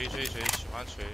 锤锤锤，喜欢锤。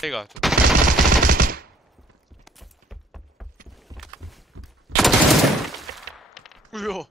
这个。哎呦！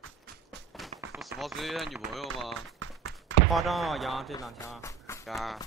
我是毛子的女朋友吗？夸张啊，杨这两枪。杨。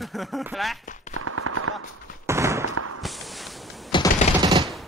来。好的。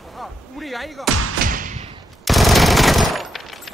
我操，屋里还一个。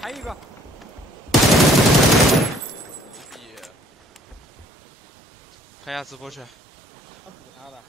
还一个。看下直播去。他的。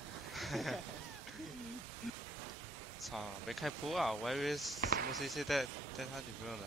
操，没开播啊！我还以为什么 CC 带带他女朋友呢。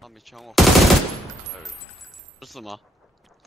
他没抢我。不是吗？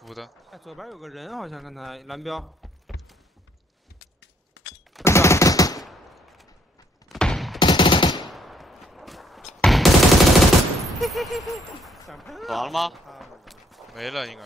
补的。哎，左边有个人，好像刚才蓝标。完了吗？没了，应该。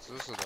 死死的。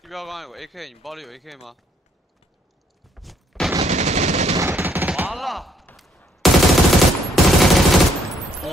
地标刚有 AK，你包里有 AK 吗？完了！哇！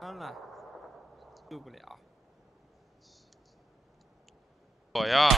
完了！救不了。我呀。